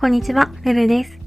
こんにちは、ルルです。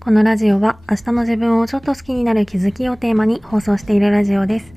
このラジオは明日の自分をちょっと好きになる気づきをテーマに放送しているラジオです。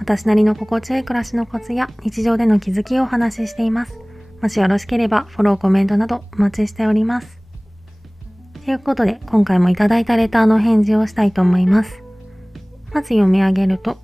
私なりの心地よい暮らしのコツや日常での気づきをお話ししています。もしよろしければフォロー、コメントなどお待ちしております。ということで今回もいただいたレターの返事をしたいと思います。まず読み上げると、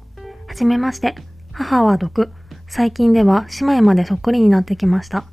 はじめまして、母は毒、最近では姉妹までそっくりになってきました。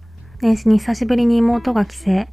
年始に久しぶりに妹が帰省、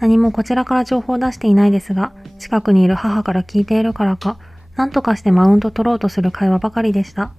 何もこちらから情報を出していないですが、近くにいる母から聞いているからか、何とかしてマウント取ろうとする会話ばかりでした。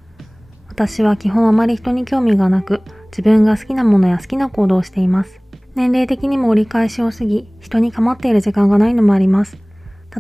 私は基本あまり人に興味がなく、自分が好きなものや好きな行動をしています。年齢的にも折り返しを過ぎ、人に構っている時間がないのもあります。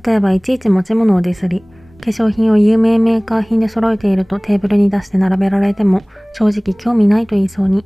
例えばいちいち持ち物をディスり、化粧品を有名メーカー品で揃えているとテーブルに出して並べられても正直興味ないと言いそうに。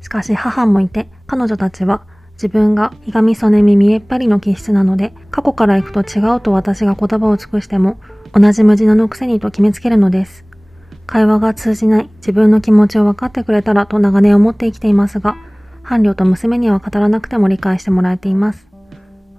しかし母もいて、彼女たちは自分がひがみそねみ見えっぱりの気質なので、過去から行くと違うと私が言葉を尽くしても、同じ無地のくせにと決めつけるのです。会話が通じない、自分の気持ちを分かってくれたらと長年思って生きていますが、伴侶と娘には語らなくても理解してもらえています。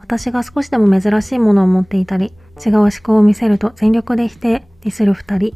私が少しでも珍しいものを持っていたり、違う思考を見せると全力で否定、ディスる二人。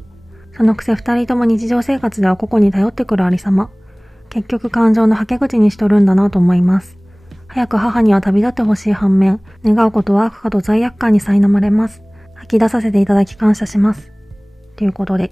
そのくせ二人とも日常生活では個々に頼ってくるありさま。結局感情のはけ口にしとるんだなと思います。早く母には旅立ってほしい反面、願うことは悪化と罪悪感に苛まれます。吐き出させていただき感謝します。ということで、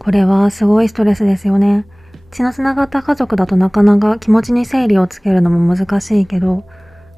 これはすごいストレスですよね。血の繋がった家族だとなかなか気持ちに整理をつけるのも難しいけど、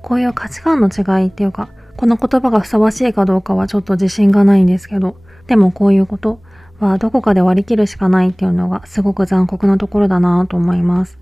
こういう価値観の違いっていうか、この言葉がふさわしいかどうかはちょっと自信がないんですけど、でもこういうことはどこかで割り切るしかないっていうのがすごく残酷なところだなと思います。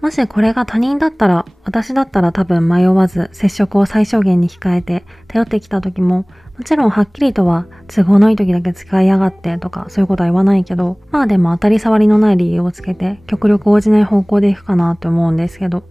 もしこれが他人だったら、私だったら多分迷わず接触を最小限に控えて頼ってきた時も、もちろんはっきりとは都合のいい時だけ使いやがってとかそういうことは言わないけど、まあでも当たり障りのない理由をつけて極力応じない方向でいくかなって思うんですけど、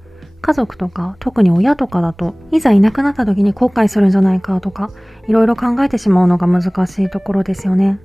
家族とか特に親とかだといざいなくなった時に後悔するんじゃないかとかいろいろ考えてしまうのが難しいところですよね。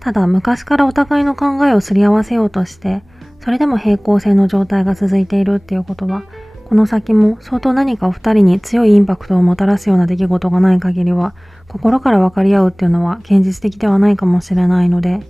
ただ昔からお互いの考えをすり合わせようとしてそれでも平行線の状態が続いているっていうことは、この先も相当何かお二人に強いインパクトをもたらすような出来事がない限りは、心から分かり合うっていうのは現実的ではないかもしれないので、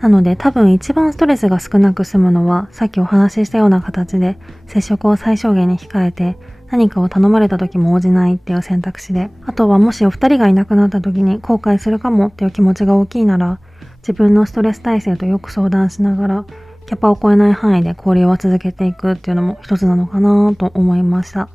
なので多分一番ストレスが少なく済むのは、さっきお話ししたような形で接触を最小限に控えて、何かを頼まれた時も応じないっていう選択肢で、あとはもしお二人がいなくなった時に後悔するかもっていう気持ちが大きいなら、自分のストレス耐性とよく相談しながら、キャパを超えない範囲で交流は続けていくっていうのも一つなのかなと思いました。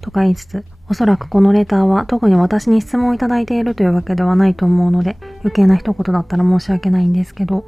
とか言いつつ、おそらくこのレターは特に私に質問をいただいているというわけではないと思うので、余計な一言だったら申し訳ないんですけど、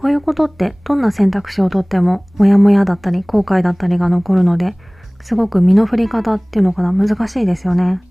こういうことってどんな選択肢をとってもモヤモヤだったり後悔だったりが残るので、すごく身の振り方っていうのかな難しいですよね。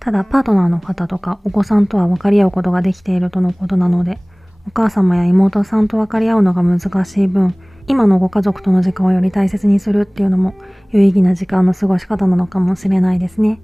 ただパートナーの方とかお子さんとは分かり合うことができているとのことなので、お母様や妹さんと分かり合うのが難しい分、今のご家族との時間をより大切にするっていうのも有意義な時間の過ごし方なのかもしれないですね。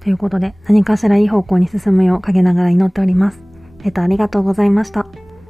ということで、何かしらいい方向に進むよう陰ながら祈っております。レターありがとうございました。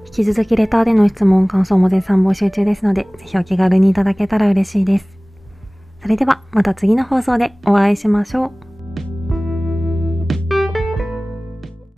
引き続きレターでの質問、感想も絶賛募集中ですので、ぜひお気軽にいただけたら嬉しいです。それではまた次の放送でお会いしましょう。